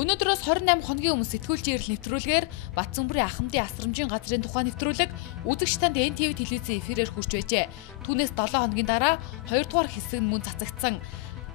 Өнөөдрөөс 28 хоногийн өмнө сэтгүүлчийн эрэл нэвтрүүлгээр Батцөмбөрийн ахмадын асрамжийн газрын тухай нэвтрүүлэг үзэгч танд NTV телевизийн эфирээр хүрч байжээ. Түүнээс 7 хоногийн дараа 2 дугаар хэсэг нь мөн цацагдсан.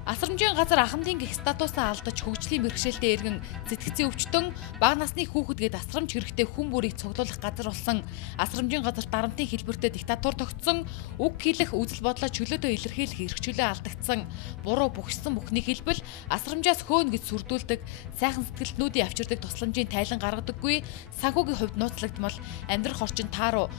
Асрамжийн газар ахмадын гих статусаа алдаж хөгжлийн бэрхшээлтэй иргэн сэтгцийн өвчтөн бага насны хүүхэд гээд асрамж хэрэгтэй хүн бүрийг цуглуулах газар болсон. Асрамжийн газар дарамтын хэлбэртэй диктатур тогтсон, үг хэлэх, үзэл бодлоо чөлөөдөө илэрхийлэх эрхчлөө алдагдсан. Буруу бүхсэн бүхний хэлбэл асрамжаас хөөн гэж сүрдүүлдэг, сайхан сэтгэлтнүүдийн авчирдаг тусламжийн тайлан гаргадаггүй, санхүүгийн хувьд нууцлагдмал, амьдрах орчин тааруу,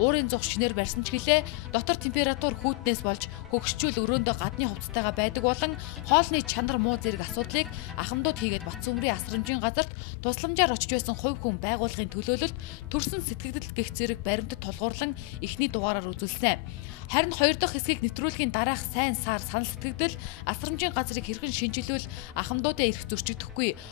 уурын зух шинээр барьсан ч гэлээ. Дотор температур хүүтнээс болж хөгшчүүл өрөөндөө гадны хувцастайгаа байдаг болон хоолны чанар муу зэрэг асуудлыг ахмадууд хийгээд Батцөмрийн асрамжийн газарт тусламжаар очиж байсан хувь хүн байгууллагын төлөөлөлт төрсэн сэтгэгдэл гих зэрэг баримтад тулгуурлан эхний дугаараар үзүүлсэн. Харин хоёр дахь хэсгийг нэвтрүүлгийн дараах сайн сар санал сэтгэгдэл асрамжийн газрыг хэрхэн шинжилвэл ахмадуудаа ирэх зөрчигдөхгүй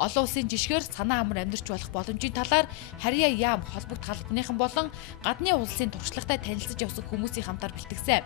олон улсын жишгээр санаа амар амьдарч болох боломжийн талаар харьяа яам холбогд халбаныхан болон гадны улсын туршлагатай танилцж явсан хүмүүсийн хамтаар бэлтгэсэн.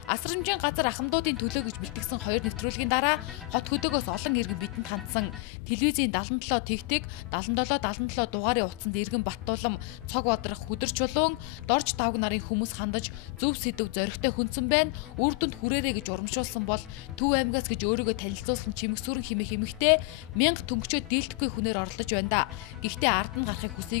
Асрамжийн газар ахмадуудын төлөө гэж бэлтгэсэн хоёр нэвтрүүлгийн дараа хот хөдөөгөөс олон иргэн бидэнд хандсан. Телевизийн 77 тэгтэг 77 77 дугаарын утсанд иргэн Баттулам, Цог Бодрох, Хөдөрч чулуун, Дорж давг нарын хүмүүс хандаж зөв сэдв зоригтой хүнсэн байна. Үр дүнд хүрээрэ гэж урамшуулсан бол Төв аймгаас гэж өөрийгөө танилцуулсан чимэг сүрэн химэх хэмэгтэй мянга төнгөчөө дийлдэхгүй хүнээр орлож байна да. Гэхдээ ард нь гарахыг хүсье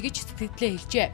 гэж сэтгэлдээ хэлжээ.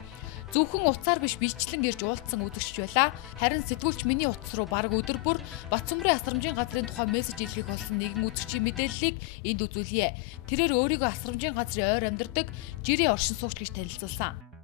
Зөвхөн утсаар биш бичлэн ирж уулзсан үзэгч байла. Харин сэтгүүлч миний утас руу баг өдөр бүр Батцөмрийн асрамжийн газрын тухай мессеж илгээх болсон нэгэн үзэгчийн мэдээллийг энд үзүүлье. Тэрээр өөрийгөө асрамжийн газрын ойр амьдардаг жирийн оршин суугч гэж танилцуулсан.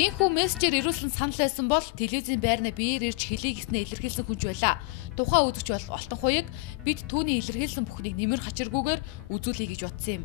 Ийхүү мессежээр ирүүлсэн санал байсан бол телевизийн байрнаа биеэр ирж хэлийг гиснэ илэрхийлсэн хүнж байла. Тухайн үзэгч бол Олтон хуйг бид түүний илэрхийлсэн бүхнийг нэмэр хачиргүйгээр үзүүлэе гэж бодсон юм.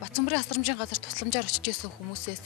Бацмбарын асрамжийн газар тусламжаар очиж исэн хүмүүсээс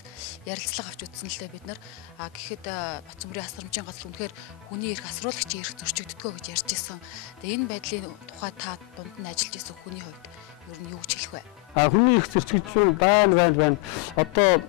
ярилцлага авч үзсэн л дээ бид нар. А гэхэд Бацмбарын асрамжийн газар үнэхээр хүний эрх асруулагчийн эрх зөрчигддгөө гэж ярьж исэн. Тэгээ энэ байдлын тухай та дунд нь ажиллаж исэн хүний хувьд ер нь юу гэж хэлэх вэ? А хүний их зэрчгчүүл байна байна байна. Одоо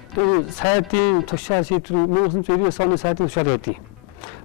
сайдын тушаал шийдвэр 1999 оны сайдын тушаал байдгийг.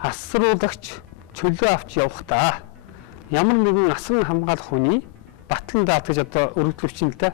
Асруулагч чөлөө авч явахдаа ямар нэгэн асран хамгаалах хүний батлан даат гэж одоо өргөдлөвчин л да.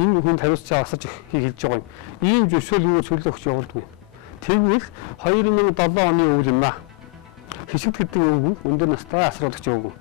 Энэ хүнд хариуцж авахсаж хэлж байгаа юм. Ийм зөвшөөрөл чөлөө өгч явуулдаг. Тэгвэл 2007 оны үйл юм аа. Хишиг гэдэг өвгөн өндөр настай асруулагч өвгөн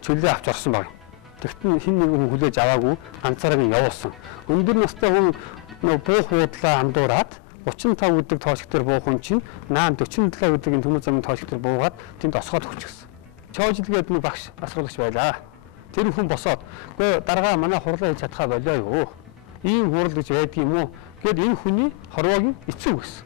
чөлөө авч орсон байна. Тэгтэн хин нэгэн хүн хүлээж аваагүй ганцаараа нь явуулсан. Өндөр настай хүн нөө буух буудлаа андуураад 35 өдөр тоолох төр буух хүн чинь наан 47 өдрийн төмөр замын тоолох төр буугаад тэнд осгоод өгчихсөн. Чоожлгээд нэг багш асруулагч байлаа. Тэр хүн босоод үгүй дараагаа манай хурлаа хийж чадхаа болоо юу. Ийм хурал гэж байдаг юм уу? Гэт энэ хүний хорвоогийн эцэг гэсэн.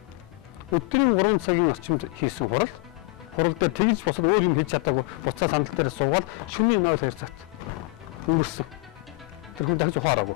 Өдрийн 3 цагийн орчимд хийсэн хурал. Хурал дээр тэгж босоод өөр юм хийж чадаагүй буцаа сандал дээр суугаад шөнийн 02 цагт өнгөрсөн. Тэр хүн дахиж ухаараагүй.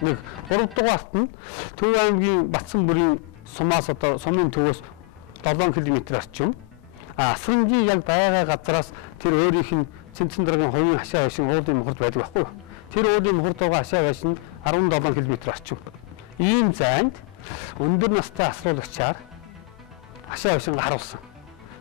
Нэг 3 дугаарт нь Төв аймгийн Батсан бүрийн сумаас одоо сумын төвөөс 7 км орчим. А Асрамжийн яг байгаа газараас тэр өөрийнх нь Цэнцэн дараагийн хувийн хашаа байшин уулын мохорд байдаг байхгүй юу? Тэр уулын мохорд байгаа хашаа байшин 17 км орчим. Ийм зайд өндөр настай асруулагчаар хашаа байшин харуулсан.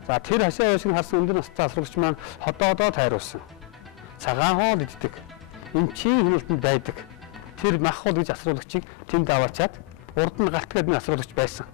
За тэр хашаа байшин харсан өндөр настай асруулагч маань ходоодоо тайруулсан цагаан хоол иддэг. Эмчийн хяналтанд байдаг. Тэр мах хоол гэж асруулагчийг тэнд аваачаад урд нь галт гэдэг нэг асруулагч байсан.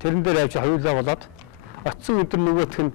Тэрэн дээр авч хоёулаа болоод очсон өдөр нөгөөх нь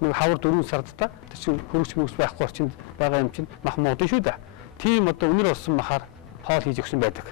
нэг хавар дөрөв сард та тэр чинь хөрөгч мөс байхгүй орчинд байгаа юм чинь мах муудын шүү дээ. Тийм одоо өнөр болсон махаар хоол хийж өгсөн байдаг.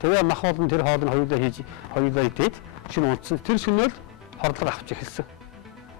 Тэгээ мах нь тэр хоол нь хоёулаа хийж хоёулаа идээд шинэ унтсан. Тэр шөнөөл хордлого авч эхэлсэн.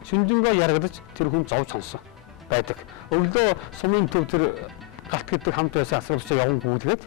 Шүнжэнгөө яргадаж тэр хүн зовж сонсон байдаг. Өглөө сумын төв тэр галт гэдэг хамт байсан асуулчаа явган гүйлгээд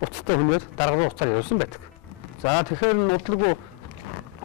буцтай хүнээр дарга руу уцаар явсан байдаг. За тэгэхээр нудлгүй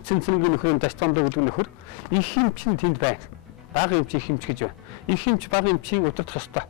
цэнцэнгийн нөхрийн дашцамдаг гэдэг нөхөр их хэмчин тэнд байна. Бага хэмч их хэмч гэж байна. Их хэмч бага хэмчийг удирдах ёстой.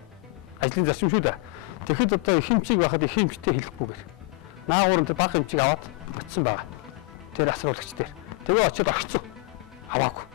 Ажлын зарчим шүү дээ. Тэгэхэд одоо их хэмчийг байхад их хэмчтэй хэлэхгүйгээр наагур тэр бага хэмчийг аваад очисон байгаа. Тэр асруулагч дээр. Тэгээ очиод огцсон. Аваагүй.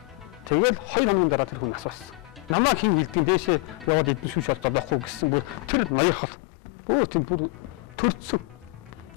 Тэгэл 2 хоногийн дараа тэр хүн асуусан. Намайг хэн хилдэг дээшээ яваад эдэн шүүш олдохгүй гэсэн бүр тэр ноёрхол. Бөө тийм бүр төрцсөн.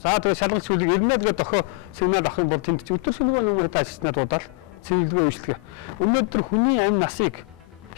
За тэгээ шалгалт шүлэг ирнэ тэгээ дохоо сигнал авах юм бол тэнд ч өдөр шөнөгүй нэмэр таашснаа дуудаал цэвэрлэгээ үйлчлэгээ. Өнөөдөр хүний амь насыг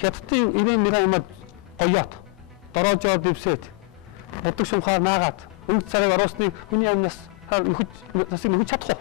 хятадын 90 мэрэ юмад гоёот дороожоо дэвсээд бодог шумхаар наагаад өнгө царайг оруулсны хүний амь нас нөхөж насыг нөхөж чадах уу?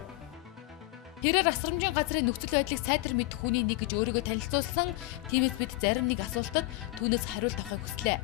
Тэрээр асрамжийн газрын нөхцөл байдлыг сайтар мэдэх хүний нэг гэж өөрийгөө танилцуулсан. Тиймээс бид зарим нэг асуултад түүнээс хариулт авахыг хүслээ.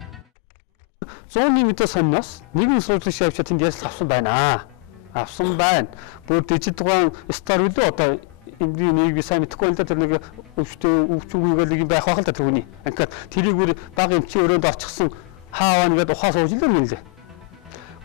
100-ны мэдээ сонноос нэгэн суулгын шавьчаа тэнд ярьцлах авсан байна. Авсан байна. Бүр дижит дугаан стар үлээ одоо энэ нэг би сайн мэдэхгүй л да тэр нэг өвчтөө өвчүүгүйгээл нэг юм байх байх л да тэр хүний. Ингээд тэрийг бүр баг эмчийн өрөөнд орчихсон хааваа нэгэд ухаа сууж илэр юм лээ.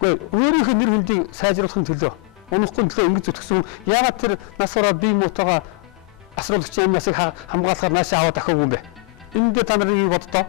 Гэхдээ өөрийнх нь нэр хүндийг сайжруулахын төлөө унахгүй төлөө ингэж зүтгэсэн яагаад тэр нас ороод бие муутайгаа асруулагчийн амнасыг хамгаалахаар наашаа аваад ахаагүй юм бэ? Энд дээр та нар юу боддоо?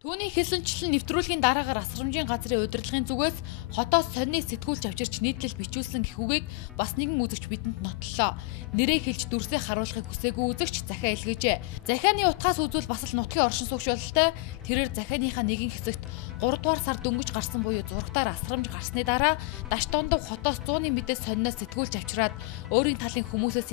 Түүний хэлсэнчлэн нэвтрүүлгийн дараагаар асрамжийн газрын удирдлагын зүгээс хотоос сонины сэтгүүлч авчирч нийтлэл бичүүлсэн гэхүүгийг бас нэгэн үзэгч бидэнд нотлолоо. Нэрээ хэлж дүрсээ харуулахыг хүсээгүй үзэгч захиа илгээжээ. Захианы утгаас үзвэл бас л нутгийн оршин суугчвалтай тэрээр захианыхаа нэгэн хэсэгт 3 дугаар сар дөнгөж гарсан буюу зурагтаар асрамж гарсны дараа даш дондов хотоос 100-ны мэдээ сониноос сэтгүүлч авчираад өөрийн талын хүмүүсээс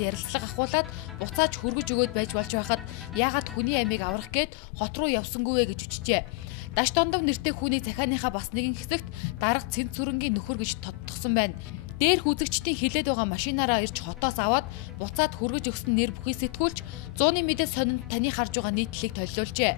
ярилцлага ахуулаад буцааж хөргөж өгөөд байж болж байхад яагаад хүний амийг аврах гээд хот руу явсангүй вэ гэж үчижээ хэлжээ. Даш дондов нэртэй хүний захааныхаа бас нэгэн хэсэгт дарга цэнт сүрэнгийн нөхөр гэж тодтогсон байна. Дээрх үзэгчдийн хилээд байгаа машинаараа ирж хотоос аваад буцаад хүргэж өгсөн нэр бүхий сэтгүүлч 100-ны мэдээ сонинд таны харж байгаа нийтлэлийг толилуулжээ.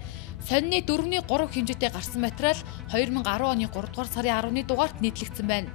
Сонины 4-ний 3 хэмжээтэй гарсан материал 2010 оны 3 дугаар сарын 10-ны дугаарт нийтлэгдсэн байна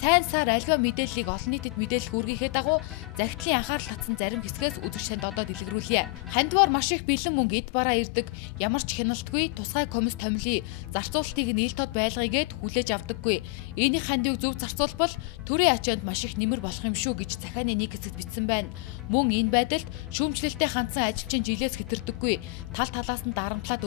сайн сар альва мэдээллийг олон нийтэд мэдээлэх үргийнхээ дагуу захидлын анхаарал татсан зарим хэсгээс үзэгч танд одоо дэлгэрүүлье. Хандвар маш их бэлэн мөнгө эд бараа ирдэг, ямар ч хяналтгүй тусгай комисс томилъя. Зарцуулалтыг нийл тод байлгаагээд хүлээж авдаггүй. Энийг хандвыг зөв зарцуулбал төрийн ачаанд маш их нэмэр болох юм шүү гэж захааны нэг хэсэгт бичсэн байна. Мөн энэ байдалд шүүмжлэлтэй хандсан ажилчин жилээс хэтэрдэггүй. Тал талаас нь дарамтлаад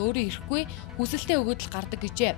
өөрөө ирэхгүй хүсэлтэд өгөөдөл гардаг гэжээ.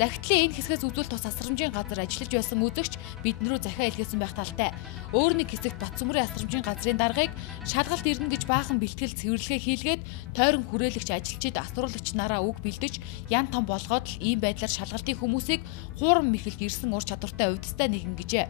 Захидлын энэ хэсгээс үзүүл тус асрамжийн газар ажиллаж байсан үзэгч биднэрүү захиа илгээсэн байх талтай. Өөр нэг хэсэгт Батцөмрийн асрамжийн газрын даргаыг шалгалт ирнэ гэж баахан бэлтгэл цэвэрлэгээ хийлгээд тойрон хүрээлэгч ажилчид асруулагч нараа үг бэлдэж ян том болгоод л ийм байдлаар шалгалтын хүмүүсийг хуурам мэхэлж ирсэн ур чадвартай увдстай нэгэн гэжээ.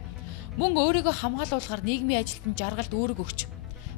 Мөн өөрийгөө хамгаалуулахаар нийгмийн ажилтнанд жаргалд үүрэг өгч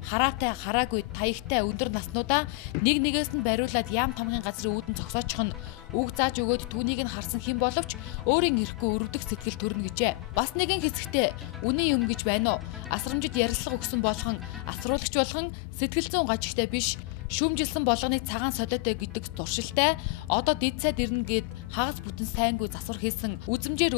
хараатай хараагүй таягтай өндөр наснуудаа нэг нэгээс нь бариулаад ям тамгын газрын үүдэн цогсоочих нь үг зааж өгөөд түүнийг нь харсан хэн боловч өөрийн ирэхгүй өрөвдөх сэтгэл төрнө гэжээ. Бас нэгэн хэсэгтээ үнэн юм гэж байна уу? Асрамжид ярилцлага өгсөн болгон асруулагч болгон сэтгэл зүйн гажигтай биш шүүмжилсэн болгоныг цагаан солиотой гэдэг туршилтай одоо дид сайд ирнэ гэд хагас бүтэн сайнгүй засвар хийсэн үзмжээр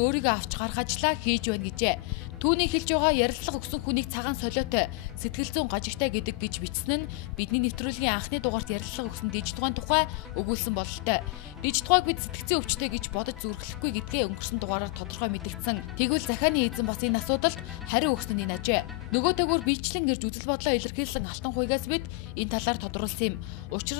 өөрийгөө авч гарах ажлаа хийж байна гэжээ. Түүний хэлж байгаа ярилцлага өгсөн хүнийг цагаан солиотой сэтгэл зүйн гажигтай гэдэг гэж бичсэн нь бидний нэвтрүүлгийн анхны дугаарт ярилцлага өгсөн дижитгуайн тухай өгүүлсэн бололтой. Дижитгуайг бид сэтгцэн өвчтэй гэж бодож зүрхлэхгүй гэдгээ өнгөрсөн дугаараар тодорхой мэдгдсэн. Тэгвэл захааны эзэн бас энэ асуудалд хариу өгсөн нь нажээ. Нөгөө төгөөр бичлэн гэрж үзэл бодлоо илэрхийлсэн алтан хуйгаас бид энэ талаар тодруулсан юм. Учир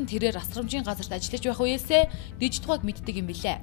нь тэрээр асрамжийн газарт ажиллаж байх үеэсээ дижитгуайг мэддэг юм билээ.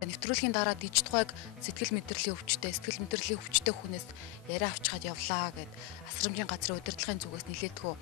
Нэвтрүүлгийн дараа дижитгуайг сэтгэл мэдрэлийн өвчтөй, сэтгэл мэдрэлийн өвчтөй хүнээс яриа авчгаад явлаа гэд асрамжийн газрын удирдлагын зүгээс нилээдгүү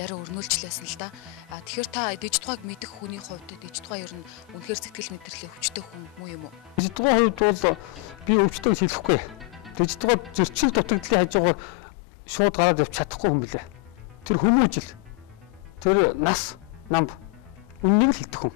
яриа өрнүүлжлээсэн л да. А тэгэхээр та дижитгуайг мэдэх хүний хувьд дижитгуай ер нь үнэхээр сэтгэл мэдрэлийн өвчтөй хүн муу юм уу? Дижитгуай хувьд бол би өвчтөйг хэлэхгүй. Дижитгуай зөрчил дутагдлын хажуугаар шууд гараад явж чадахгүй хүн билээ. Тэр хүмүүжил тэр нас намб үннийг л хэлдэг хүн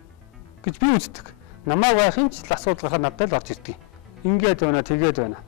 гэж би үздэг. Намаа байхын ч асуудалгаа надад л орж ирдэг. Ингээд байна, тэгээд байна.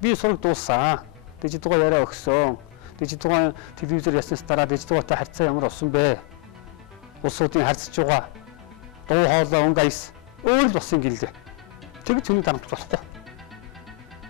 Би сураг дууссан. Дижитал яриа өгсөн. Дижитал телевизээр яснаас дараа дижиталтай харьцаа ямар болсон бэ? Улсуудын харьцаж байгаа дуу хоолой өнгө айс өөр л болсон гэлээ. Тэгж хүний дарамт болохгүй.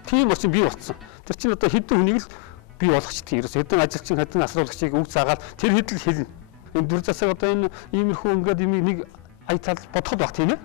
Тийм учраас би утсан. Тэр чинь одоо хэдэн хүнийг л би болгочдөг. Ерөөс хэдэн ажилчин хэдэн асруулагчийг үг заагаад тэр хэдэл хэлнэ энэ дүр засаг одоо энэ иймэрхүү ингээд нэг ая тал бодоход баг тийм ээ.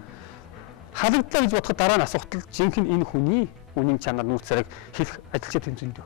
Халагдлаа гэж бодоход дараа нь асуухтал жинхэнэ энэ хүний үнийн чанар нүүр царайг хэлэх ажилчид тэмцэндөө.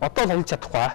Одоо л хэлж чадахгүй.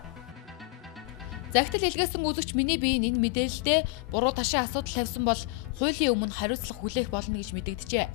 Загтал илгээсэн үзэгч миний биеийн энэ мэдээлэлдээ буруу ташаа асуудал тавьсан бол хуулийн өмнө хариуцлага хүлээх болно гэж мэдэгдэжээ.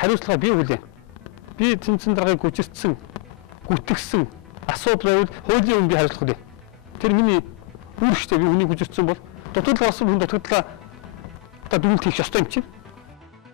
Хариуцлага би хүлээн. Би цэмцэн даргаыг гүчирдсэн, гүтгсэн асуудал байвал хуулийн өмнө би хариуцлага хүлээн. Тэр миний үүрэгтэй би үнийг хүчирсэн бол дутагдлаа болсон хүн дутагдлаа одоо дүгнэлт хийх ёстой юм чинь.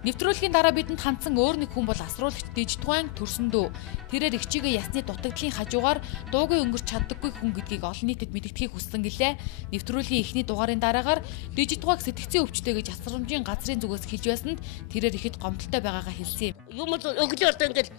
Нэвтрүүлгийн дараа бидэнд хандсан өөр нэг хүн бол асруулагч Дижитуан Төрсөндөө. Тэрээр эгчигээ ясны дутагдлын хажуугаар дуугүй өнгөрч чаддаггүй хүн гэдгийг олон нийтэд мэдгэдгийг хүссэн гэлээ. Нэвтрүүлгийн эхний дугаарын дараагаар Дижитуаг сэтгцийн өвчтэй гэж асрамжийн газрын зүгээс хэлж байсанд тэрээр ихэд гомдолтой байгаагаа хэлсэн юм. Юм бол өглөө одоо ингээл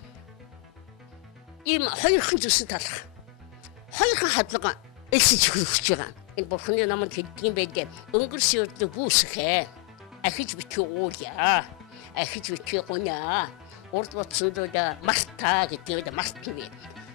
ийм хоёрхан зүсэд талах. Хоёрхан хадлага элсэж хөрөж байгаа. Энэ бурхны наманд хэлдэг юм байдаг. Өнгөрсөн өдрөө бүүсэхэ. Ахиж битгий уулаа ахиж битгий гуня. Урд бодсондоо мартаа гэдэг нь мартна.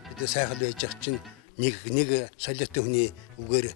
Бид сайхан байж ах чинь нэг нэг солиотой хүний үгээр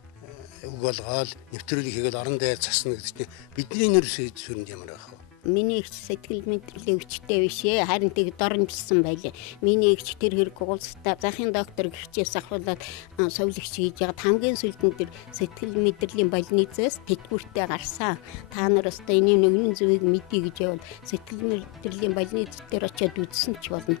үг болгоод нэвтрүүлэг хийгээд орон дээр засна гэдэг чинь бидний нэр сүрэнд ямар байх? Миний их сэтгэл мэдрэлийн өвчтэй биш ээ. Харин тэг доромжилсан байлээ. Миний ихч тэр хэрэг уулзтаа захын доктор гэрчээс ахуулаад совлогч хийж ягаад хамгийн сүүлдэн тэр сэтгэл мэдрэлийн больницаас тэтгүүртээ гарсан. Та нар өстой энэ нэгэн зүгийг мэдээ гэж явал сэтгэл мэдрэлийн больниц дээр очиад үзсэн ч болно.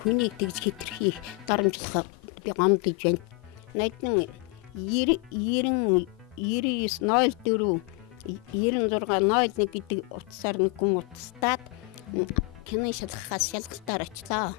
Хүнийг тэгж хитрхийх доромжлох би гомдож байна. Найдан 90 90 99 04 96 01 гэдэг утсаар нэг хүн утастаад кино шалгахаас шалгалтаар очлоо.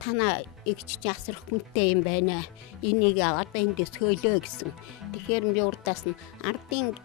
Тана эгч ясрах хүнтэй юм байна. Энийг одоо эндээс хөөлөө гэсэн. Тэгэхээр би урдаас нь ардын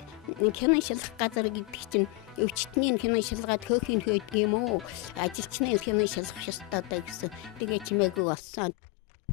кино шалгах газар гэдэг чинь өвчтний кино шалгаад хөөхийг хөөдөг юм уу? Ажилчны кино шалгах ёстой даа гэсэн. Тэгээ чимээгүй болсон.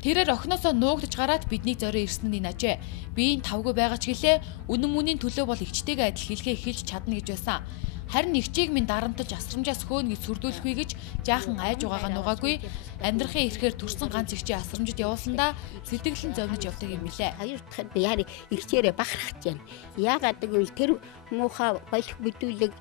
Тэрээр охиноосоо нуугдж гараад биднийг зорио ирсэн нь нажээ. Би энэ тавгүй байгаа ч гэлээ үнэн мөний төлөө бол эгчтэйгээ адил хэлгээ хэлж чадна гэж байсан. Харин нэгчийг минь дарамтаж асрамжаас хөөнө гэж сүрдүүлэхгүй гэж жаахан айж байгаагаа нугаагүй. Амьдрахын ирэхээр төрсэн ганц эгчээ асрамжид явуулсандаа сэтгэлэн зовниж явдаг юм билээ. Хоёр дахь би яари эгчээрээ бахархаж байна. Яагаад гэвэл тэр муухай болох бүдүүлэг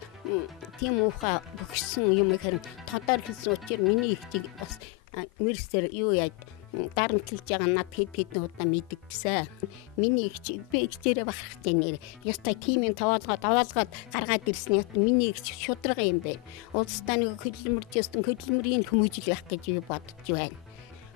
тийм муухай бөхсөн юм хэрэг тодор хэлсэн учраас миний эгчийг бас мэрсээр юу яаж дарамтлж байгаа над хэд хэдэн удаа мэдгэсэн. Миний их би ихчээрээ бахарх тэнэр. Ястай тийм юм таваалгаад аваалгаад гаргаад ирсэн ят миний их шудрага юм бэ. Улстай нэг хөдөлмөрч ястан хөдөлмөрийн хүмүүжил байх гэж би бодож байна.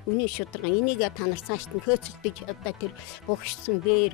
Үний шудрага энийг та нар цааш нь хөөцөлдөж одоо тэр бухшсан бээр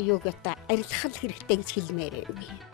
юуг та арилгах хэрэгтэй гэж хэлмээр байна.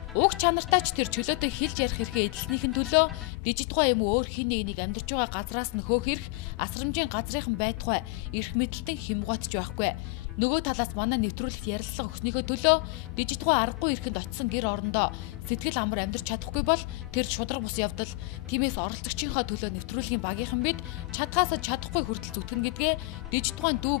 Уг чанартай ч тэр чөлөөтэй хилж ярих хэрэгээ эдэлснийхэн төлөө дижитгой юм өөр хин нэгнийг амьдарч байгаа газраас нь хөөх хэрэг асрамжийн газрынхан байтугай эрх мэдэлтэн хямгуутж байхгүй. Нөгөө талаас манай нэвтрүүлэгт ярилцлага өгснөөхөө төлөө дижитгой аргагүй эрхэнд очисон гэр орондоо сэтгэл амар амьдарч чадахгүй бол тэр шудраг бус явдал тиймээс оролцогчийнхоо төлөө нэвтрүүлгийн багийнхан бид чадхаасаа чадахгүй хүртэл зүтгэн гэдгээ дижитгойн дүү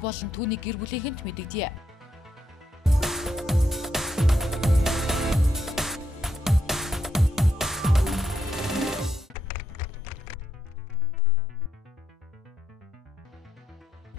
болон түүний гэр бүлийнхэнд мэдэгдэе.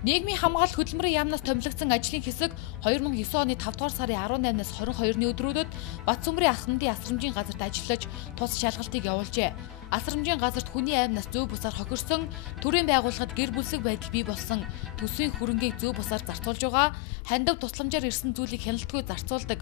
Нийгмийн хамгаалалт хөдөлмөрийн яамнаас томилогдсон ажлын хэсэг 2009 оны 5 дугаар сарын 18-наас 22-ны өдрүүдэд Батцөмрийн ахмадын асрамжийн газарт ажиллаж тус шалгалтыг явуулжээ. Асрамжийн газарт хүний аймнаас зөв бусаар хохирсон төрийн байгууллагад гэр бүлсэг байдал бий болсон. Төсвийн хөрөнгийг зөв бусаар зарцуулж байгаа. Хандив тусламжаар ирсэн зүйлийг хяналтгүй зарцуулдаг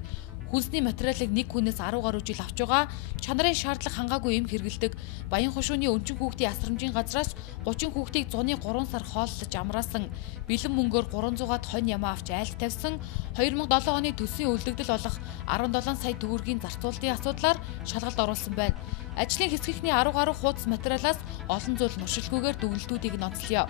Хүнсний материалыг нэг хүнээс 10 гаруй жил авч байгаа чанарын шаардлага хангаагүй юм хэрэгэлдэг. Баян хушууны өнчин хүүхдийн асрамжийн газраас 30 хүүхдийг зуны 3 сар хооллож амраасан. Бэлэн мөнгөөр 300-аад хонь ямаа авч айлт тавьсан. 2007 оны төсвийн үлдэгдэл болох 17 сая төгрөгийн зарцуулалтын асуудлаар шалгалт оруулсан байна. Ажлын хэсгийнхний 10 гаруй хуудас материалаас олон зүйл нуршилгүйгээр дүгнэлтүүдийг ноцлоё.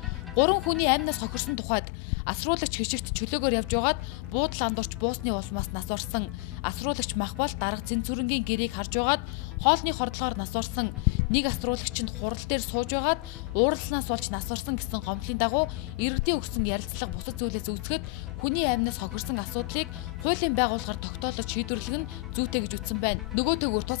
Гурван хүний амнаас хохирсон тухайд асруулагч хишигт чөлөөгөөр явж байгаад буудал андуурч буусны улмаас нас орсон. Асруулагч махбал дарга зэн зүрэнгийн гэрээг харж байгаад хоолны хордлогоор нас орсон. Нэг асруулагч нь хурал дээр сууж байгаад ууралснаас болж нас орсон гэсэн гомдлын дагуу иргэдийн өгсөн ярилцлага бусад зүйлээс үүсгэхэд хүний амнаас хохирсон асуудлыг хуулийн байгууллагаар тогтоолож шийдвэрлэх нь зүйтэй гэж үзсэн байна. Нөгөө төгөр тус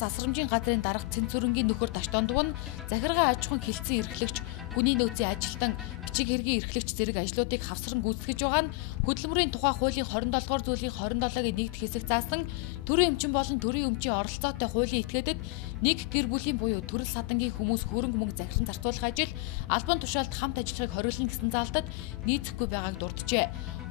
асрамжийн газрын дарга зэн зүрэнгийн нөхөр Таштондов нь захиргаа аж ахуйн хилцэн эрхлэгч хүний нөөцийн ажилтан бичиг хэргийн эрхлэгч зэрэг ажлуудыг хавсран гүйцэтгэж байгаа нь хөдөлмөрийн тухай хуулийн 27 дугаар зүйлийн 27-гийн нэгд хэсэг заасан төрийн өмчин болон төрийн өмчийн оролцоотой хуулийн этгээдэд нэг гэр бүлийн буюу төрөл садангийн хүмүүс хөрөнгө мөнгө захиран зарцуулах ажил албан тушаалд хамт ажиллахыг хориглоно гэсэн заалтад нийцэхгүй байгааг дурджээ.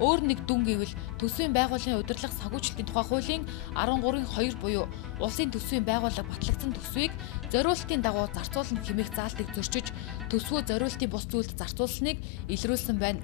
Өөр нэг дүн гэвэл төсвийн байгууллагын удирдлага санхүүжилтийн тухай хуулийн 13-ын 2 буюу улсын төсвийн байгууллага батлагдсан төсвийг зориулалтын дагуу зарцуулна хэмээх заалтыг зөрчиж төсвөө зориулалтын бус зүйлд зарцуулсныг илрүүлсэн байна.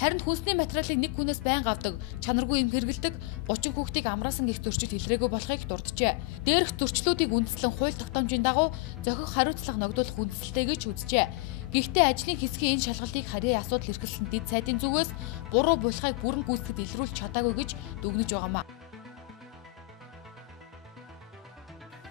Харин хүнсний материалыг нэг хүнээс байнга авдаг, чанаргүй юм хэрэгэлдэг 30 хүүхдийг амраасан гих зөрчил илрээгүй болохыг дурджээ. Дээрх зөрчлүүдийг үндэслэн хууль тогтоомжийн дагуу зохих хариуцлага ногдуулах хүнсэлтэй гэж үзжээ. Гэхдээ ажлын хэсгийн энэ шалгалтыг харьяа асуудал эрхэлсэн дэд сайдын зүгээс буруу булхайг бүрэн гүйцэтгэд илрүүлж чадаагүй гэж дүгнэж байгаамаа.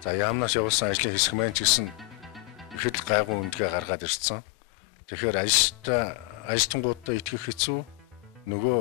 За яамнаас явуулсан ажлын хэсэг маань ч гэсэн ихэд л гайгүй үндгээ гаргаад ирсэн. Тэгэхээр ажилтаа ажилтнуудаа итгэх хэцүү нөгөө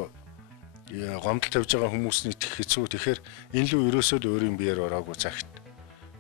гомдол тавьж байгаа хүмүүсний итгэх хэцүү. Тэгэхээр энэ лүү ерөөсөө л өөрийн биеэр ороогүй цагт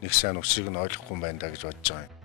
нэг сайн үсрийг нь ойлгохгүй юм байна да гэж бодож байгаа юм.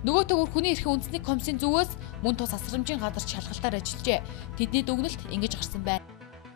Нөгөө төгөр хүний эрхийн үндэсний комиссийн зүгээс мөн тус асрамжийн газар шалгалтаар ажиллажээ. Тэдний дүгнэлт ингэж гарсан байна.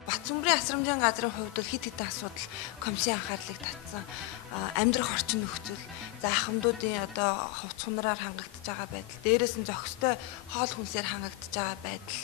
Батцумбрын асрамжийн газрын хувьд бол хит хитэн асуудал комиссийн анхаарлыг татсан. Амьдрах орчин нөхцөл, за ахмадуудын одоо хувц хунараар хангагдж байгаа байдал, дээрээс нь зохистой хоол хүнсээр хангагдж байгаа байдал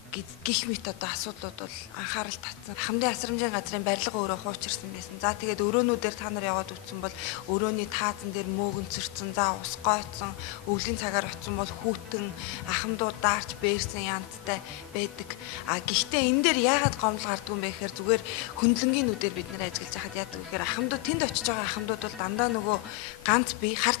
гих мэт одоо асуудлууд бол анхаарал татсан. Хамдын асрамжийн газрын барилга өөрөө хуучирсан байсан. За тэгээд өрөөнүүдээр та нар яваад үтсэн бол өрөөний таазан дээр мөөгөнцөрцөн, за ус гойцсон, өвлийн цагаар очсон бол хүүтэн, ахмадууд даарч бээрсэн янзтай байдаг. А гэхдээ энэ дээр яагаад гомдол гардгүй юм бэ гэхээр зүгээр хөндлөнгийнүүдээр бид нэр ажиглаж хахад яадаг вэ гэхээр ахмадууд тэнд очиж байгаа ахмадууд бол дандаа нөгөө ганц бие харж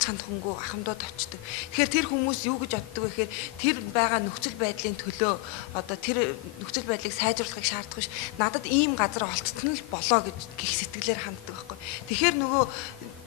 хандхангүй ахмадууд очдог. Тэгэхээр тэр хүмүүс юу гэж боддог вэ гэхээр тэр байгаа нөхцөл байдлын төлөө одоо тэр нөхцөл байдлыг сайжруулахыг шаарддаг ш. Надад ийм газар олцсон л болоо гэж гих сэтгэлээр ханддаг байхгүй. Тэгэхээр нөгөө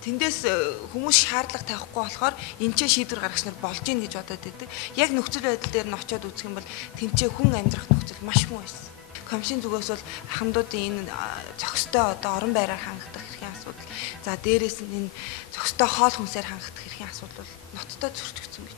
тэндээс э, хүмүүс шаардлага тавихгүй болохоор энэ ч шийдвэр гаргах нар болж ийн гэж бодоод байдаг. Яг нөхцөл байдал дээр нь очиод үзэх юм бол тэнцээ хүн амьдрах нөхцөл маш муу байсан. Комиссийн зүгээс бол ахмадуудын энэ зохистой одоо орон байраар хангагдах хэрхэн асуудал. За дээрээс нь энэ зохистой хоол хүнсээр хангагдах хэрхэн асуудал бол ноцтой зөрчигдсөн гэж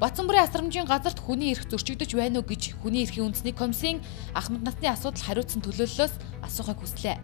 Батцанбарын асрамжийн газарт хүний эрх зөрчигдөж байна уу гэж хүний эрхийн үндэсний комиссийн ахмад насны асуудал хариуцсан төлөөллөөс асуухыг хүслээ.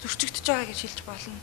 Зөрчигдөж байгаа гэж хэлж болно.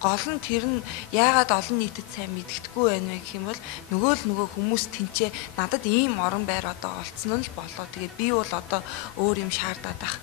Гол нь тэр нь яагаад олон нийтэд сайн мэдгэдэггүй байна вэ гэх юм бол нөгөө л нөгөө хүмүүс тэнцээ надад ийм орон байр одоо олцсон нь л болоо. Тэгээд би бол одоо өөр юм шаардаад ах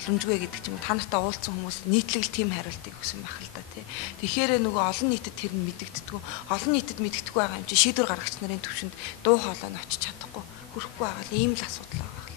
боломжгүй гэдэг ч юм уу та нартай уулзсан хүмүүс нийтлэг тийм хариултыг өгсөн байх л да тий. Тэгэхээр нөгөө олон нийтэд тэр нь мэдэгддэггүй олон нийтэд мэдэгдэхгүй байгаа юм чи шийдвэр гаргагч нарын төвшөнд дуу хоолой нь очиж чадахгүй хүрэхгүй байгаа л ийм л асуудал байгаа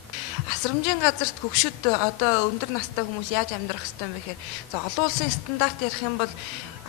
асрамжийн газарт хөгшөд одоо өндөр настай хүмүүс яаж амьдрах хэвтэй юм бэ гэхээр за олон улсын стандарт ярих юм бол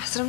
асрам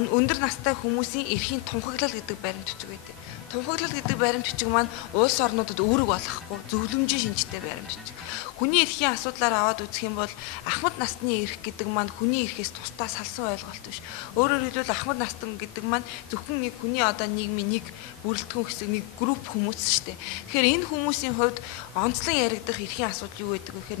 өндөр настай хүмүүсийн эрхийн тунхаглал гэдэг баримт бичиг байдаг. Тунхаглал гэдэг баримт бичиг маань улс орнуудад үүрэг болохгүй зөвлөмжийн шинжтэй баримт бичиг. Хүний эрхийн асуудлаар аваад үзэх юм бол ахмад насны эрх гэдэг маань хүний эрхээс тусдаа салсан ойлголт биш. Өөрөөр хэлбэл ахмад настан гэдэг маань зөвхөн нэг хүний одоо нийгмийн нэг бүрэлдэхүүн хэсэг нэг групп хүмүүс шүү дээ. Тэгэхээр энэ хүмүүсийн хувьд онцлон яригдах эрхийн асуудал юу гэдэг вэ гэхээр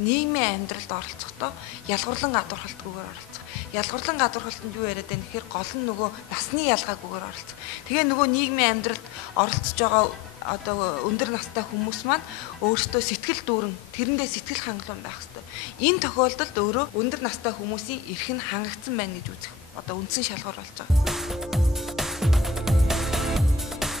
нийгмийн амьдралд оролцохдоо ялгуурлан гадуурхалтгүйгээр оролцох. Ялгуурлан гадуурхалтанд юу яриад байна гэхээр гол нь нөгөө насны ялгаагүйгээр оролцох. Тэгээ нөгөө нийгмийн амьдралд оролцож байгаа одоо өндөр настай хүмүүс маань өөрсдөө сэтгэл дүүрэн тэрэндээ сэтгэл хангалуун байх хэрэгтэй. Энэ тохиолдолд өөрөө өндөр настай хүмүүсийн эрх нь хангагдсан байна гэж үзэх одоо үндсэн шалгуур болж байгаа.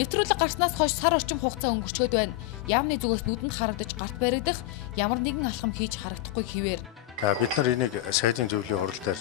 Нэвтрүүлэг гарснаас хойш сар орчим хугацаа өнгөрчөөд байна. Яамны зүгээс нүдэнд харагдаж гарт баригдах ямар нэгэн алхам хийж харагдахгүй хിവэр. Бид нар энийг сайдын зөвлөлийн хурал дээр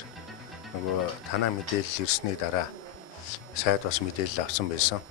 нөгөө танаа мэдээлэл ирсний дараа сайд бас мэдээлэл авсан байсан.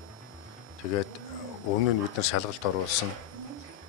Тэгээд өмнө нь бид нар шалгалт оруулсан.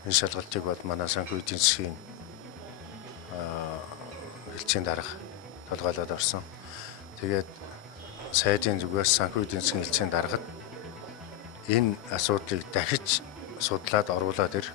Энэ шалгалтыг бод манай санхүү эдийн засгийн хэлцээний дарга толгойлоод орсон. Тэгээд сайдын зүгээс санхүү эдийн засгийн хэлцээний даргад энэ асуудлыг дахиж судлаад оруулаад ир.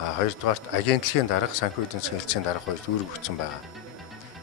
А хоёрдугаарт агентлагийн дарга санхүү эдийн засгийн хэлцээний дарга хоёр үүрэг өгсөн байгаа.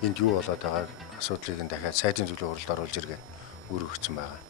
Энд юу болоод байгааг асуудлыг нь дахиад сайдын зөвлөлийн хуралд оруулж иргэ үр өгсөн байгаа.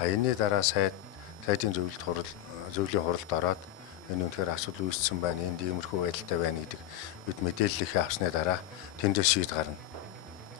А энэний дараа сайд сайдын зөвлөлт хурал зөвлөлийн хуралд ороод энэ үнэхээр асуудал үүссэн байна, энд иймэрхүү байдалтай байна гэдэг бид мэдээлэл их авсны дараа тэндээс шийд гарна.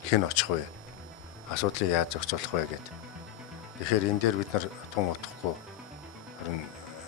Хэн очих вэ? Асуудлыг яаж зохицуулах вэ гэдэг. Тэгэхээр энэ дээр бид нар тун утгахгүй харин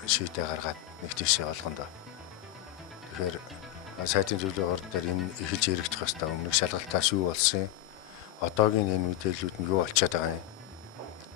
шийдэ гаргаад нэг тийшээ олгондоо. Тэгэхээр сайтын зөвлөлийн хурал дээр энэ ихэж эргэж хэвээр өмнөх шалгалтаас юу болсон юм? Одоогийн энэ мэдээллүүд нь юу болчиход байгаа юм.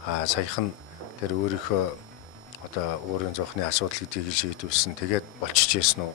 Аа саяхан тэр өөрийнхөө одоо өөрийн зохны асуудал гэдгийг шийдвэрсэн. Тэгээд болчихжсэн үү?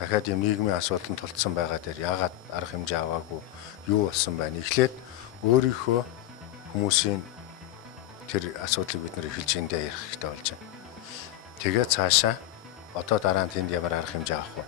дахиад юм нийгмийн асуудал тулцсан байгаа дээр яагаад арга хэмжээ аваагүй юу болсон байна. Эхлээд өөрийнхөө хүмүүсийн тэр асуудлыг бид нэр эхэлж эндээ ярих хэрэгтэй болж байна. Тэгээд цаашаа одоо дараа нь тэнд ямар арга хэмжээ авах вэ?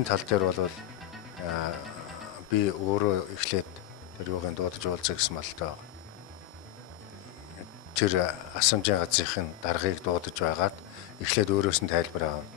Энэ тал дээр бол би өөрөө эхлээд тэр юугийн дуудаж уулзах гэсэн малтай байна. Тэр асамжийн газрын даргаыг дуудаж байгаад эхлээд өөрөөс нь тайлбар авна.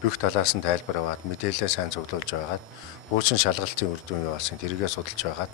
Бүх талаас нь тайлбар аваад мэдээлэлээ сайн цуглуулж байгаад хуучин шалгалтын үр дүн юу болсон тэргээ судалж байгаад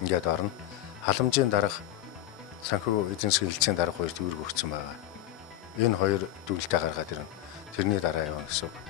ингээд орно. Халамжийн дарга санхүү эзэн засгийн хэлцээний дарга хоёр төгрөг өгсөн байгаа. Энэ хоёр дүгэлтэй гаргаад ирнэ. Тэрний дараа явна гэсэн үг.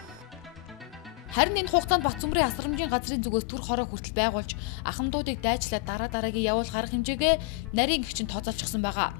Харин энэ хугацаанд Батцүмбрийн асрамжийн газрын зүгээс төр хороо хүртэл байгуулж ахмадуудыг дайчлаад дараа дараагийн явуул гарах хэмжээгээ нарийн гिचэн тооцоолчихсон байгаа.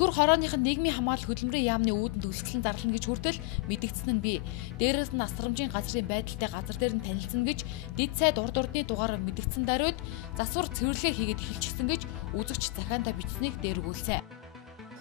Түр хорооных нь нийгмийн хамгаалал хөдөлмөрийн яамны үүдэн төлөвлөлтөнд зарлана гэж хүртэл мэдгдсэн нь би. Дээрээс нь асрамжийн газрын байдалтай газар дээр нь танилцсан гэж дид сайд урд урдны дугаараар мэдгдсэн даруйд засвар цэвэрлэгээ хийгээд эхэлчихсэн гэж үзэгч захаанда бичсэнийг дээргүүлсэн.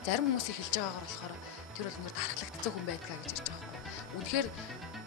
Зарим хүмүүс хэлж байгаагаар болохоор тэр бол ингээд дархлагдсан хүн байдгаа гэж ярьж байгаа байхгүй. Үнэхээр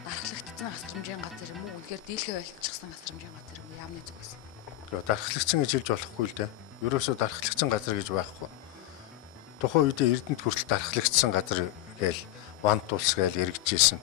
дархлагдсан асрамжийн газар юм уу? Үнэхээр дийлхэ байлчихсан асрамжийн газар юм уу? Яамны зүгээс. Дархлагдсан гэж хэлж болохгүй л дээ. Ерөөсөө дархлагдсан газар гэж байхгүй тухайн үедээ Эрдэнэт хүртэл дархлагдсан газар гээл вант тулс гээл эргэжсэн.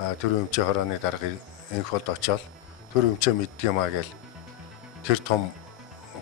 А тэр өмчөө хорооны дарга энх болд очоод тэр өмчөө мэддэг юм а гээл тэр том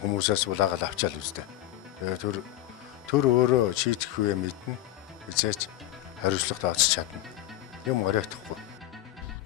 хүмүүсээс улаагаад авчаал үстэй. Тэгээ тэр тэр өөрөө шийдэх үе мэднэ. Эцээч хариуцлагад оцч чадна. Юм оройтхгүй.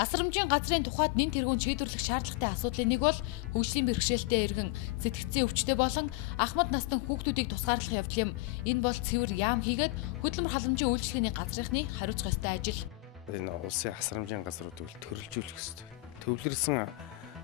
Асрамжийн газрын тухайд нэн тэргуун шийдвэрлэх шаардлагатай асуудлын нэг бол хөгжлийн бэрхшээлтэй иргэн сэтгцийн өвчтөй болон ахмад настан хүүхдүүдийг тусгаарлах явдал юм. Энэ бол цэвэр яам хийгээд хөдөлмөр халамжийн үйлчлэгээний газрынхны хариуц ёстой ажил. Энэ улсын асрамжийн газруудыг төрөлжүүлэх ёстой. Төвлөрсөн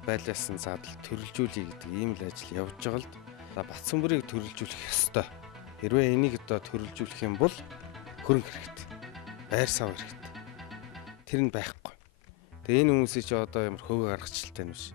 байлаас нь задал төрөлжүүлэе гэдэг ийм л ажил явж байгаа л да Батсүмбэрийг төрөлжүүлэх ёстой. Хэрвээ энийг одоо төрөлжүүлэх юм бол хөрөнгө хэрэгтэй. Байр сав хэрэгтэй. Тэр нь байхгүй. Тэгээ энэ хүмүүсийг чи одоо ямар хөвөө гаргачлалтай юм биш.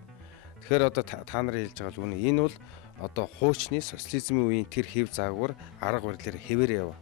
Тэгэхээр одоо та нар хэлж байгаа л үнэ. Энэ бол одоо хуучны социализмын үеийн тэр хэв заагвар арга барилаар хэвээр яв.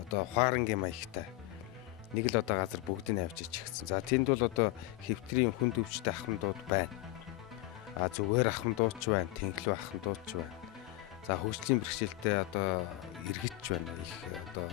Одоо хуарангийн маягтай. Нэг л одоо газар бүгдийг авчиж чихсэн. За тэнд бол одоо хэвтрийн хүн төвчтэй ахмадууд байна. А зүгээр ахмадууд ч байна, тэнхлүү ахмадууд ч байна. За хөгжлийн бэрхшээлтэй одоо иргэдч байна. Их одоо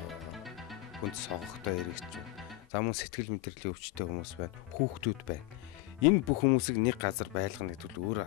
хүнд согогтой иргэдч байна За мөн сэтгэл мэдрэлийн өвчтөй хүмүүс байна, хүүхдүүд байна. Энэ бүх хүмүүсийг нэг газар байлгах гэдэг бол өөр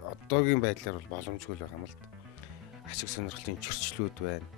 одоогийн байдлаар бол боломжгүй байгаа юм л да. Ашиг сонирхлын чөрчлүүд байна.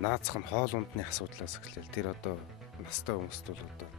Наацх нь хоол ундны асуудлаас эхлээл тэр одоо настай хүмүүст бол одоо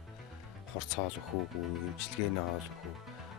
хурц хоол өх үү, эмчилгээний хоол өх үү.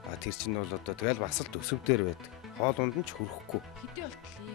А тэр чинь бол одоо тэгэл бас л төсөв дээр байдаг. Хоол унд нь ч хөрөхгүй. Хэдий болтол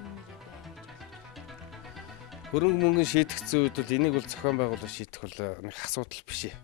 хөрөнгө мөнгөний шийтгэцэн үед бол энийг бол зохион байгуулалт шийдэх бол нэг асуудал биш ээ.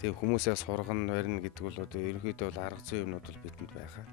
Тэгээ хүмүүсээс сургана барина гэдэг бол одоо ерөнхийдөө бол арга зүйн юмнууд бол бидэнд байгаа.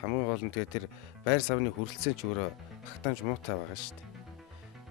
Хамгийн гол нь тэгээ тэр байр савны хүрэлцэн ч өөрөө хагтаамж муутай байгаа шүү дээ.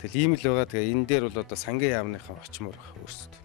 Тэгэл ийм л байгаа. Тэгээ энэ дээр бол одоо сангийн яамныхаа очмоор өөрсдөө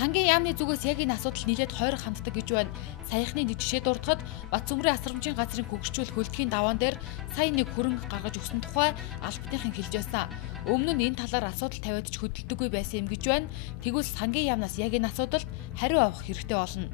Сангийн яамны зүгээс яг энэ асуудал нийлээд хойрох ханддаг гэж байна. Саяхны нэг жишээ дурдахад Батцөмрийн асрамжийн газрын хөгжчүүл хөлтгийн даваан дээр сая нэг хөрөнгө гаргаж өгсөн тухай албатныхан хэлж байсан. Өмнө нь энэ талаар асуудал тавиад ч хөдөлдөггүй байсан юм гэж байна. Тэгвэл сангийн яамнаас яг энэ асуудалд хариу авах хэрэгтэй болно.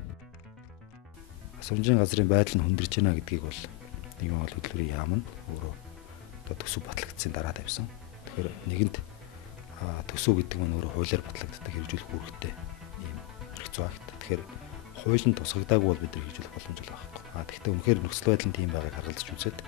Асрамжийн газрын байдал нь хүндэрч байна гэдгийг бол нэгэн ол хөдөлгөөний яам нь өөрөө одоо төсөв батлагдсан дараа тавьсан. Тэгэхээр нэгэнт төсөв гэдэг нь өөрөө хуулиар батлагддаг хэрэгжүүлэх үүрэгтэй хэцүү багт. Тэгэхээр хууль нь тусгагдаагүй бол бид нар хийж болох боломжтой байхгүй. А тэгэхээр үнэхээр нөхцөл байдал нь тийм байгааг харгалзаж үзээд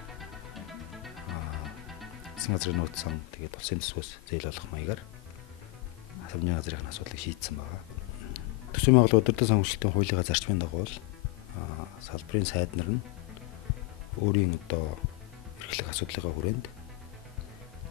аа засгийн газрын нөөцсөн тэгээд улсын төсвөөс зээл болох маягаар асамжны газрын асуудлыг шийдсэн байгаа. Төсвийн байгууллага өдөртөө сонгогчдын хуулийнхаа зарчмын дагуу л салбарын сайд нар нь өөрийн одоо эрхлэх асуудлынхаа хүрээнд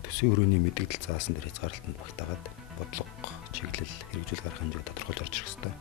төсвийн өрөөний мэдээлэл заасан дээр хязгаарлалтанд багтаагаад бодлого чиглэл хэрэгжүүл гарах хэмжээ тодорхойлж орж ирэх ёстой.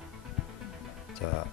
За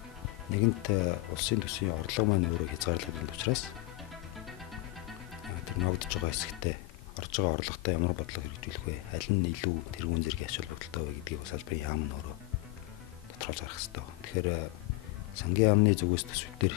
нэгэнт э, улсын төсвийн орлого маань өөрөө хязгаарлагдсан учраас тэр ногдож байгаа хэсэгтээ орж байгаа орлоготой ямар бодлого хэрэгжүүлэх вэ? Аль нь илүү тэргуун зэрэг ач холбогдолтой вэ гэдгийг бас албарын яам нь өөрөө тодорхойлж гарах хэрэгтэй. Тэгэхээр э, сангийн яамны зүгээс төсвүүдээр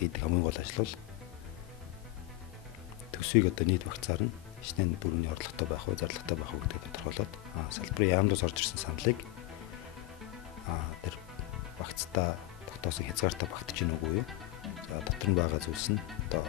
хийдэг хамгийн гол ажил бол төсвийг одоо нийт багцаар нь хичнээн бүрний орлоготой байх уу, зарлагтай байх уу гэдгийг тодорхойлоод салбарын яамдаас орж ирсэн саналыг тэр багцтай багтаасан хязгаартаа багтаж гин үгүй юу? За дотор нь байгаа зүйлс нь одоо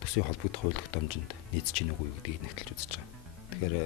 төсвийн холбогдох хууль тогтоомжинд нийцж гин үгүй гэдгийг нэгтэлж үзэж байгаа. Тэгэхээр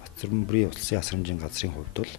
Батцэрмбрийн улсын асрамжийн газрын хувьд бол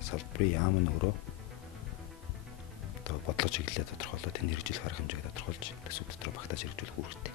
салбарын яам нь өөрөө одоо бодлого чиглэлээ тодорхойлоод тэн хэрэгжүүлэх арга хэмжээг тодорхойлж төсөв дотор багтааж хэрэгжүүлэх үүрэгтэй.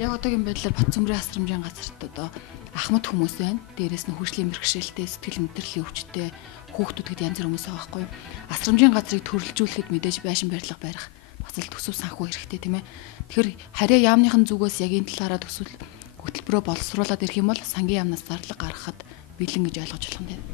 Яг одоогийн байдлаар Батцэмрийн асрамжийн газарт одоо ахмад хүмүүс байна. Дээрээс нь хөгжлийн мэрэгшээлтэй, сэтгэл мэдрэлийн өвчтэй хүүхдүүд гэд янз бүр хүмүүс байгаа байхгүй юу? Асрамжийн газрыг төрөлжүүлэхэд мэдээж байшин барилга барих бас л төсөв санхүү хэрэгтэй тийм ээ. Тэгэхээр харьяа яамныхын зүгээс яг энэ талаараа төсвөл хөтөлбөрөө боловсруулад ирэх юм бол сангийн яамнаас зарлага гаргахад бэлэн гэж ойлгож болох юм байна.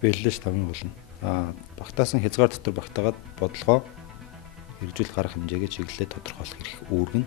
Бэллэж тавын болно. Аа багтаасан хязгаар дотор багтаагаад бодлогоо хэрэгжүүлэх гарах хэмжээгээ чиглэлээ тодорхойлох эрх аа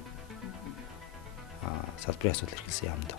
салбарын асуудал эрхэлсэн яамд.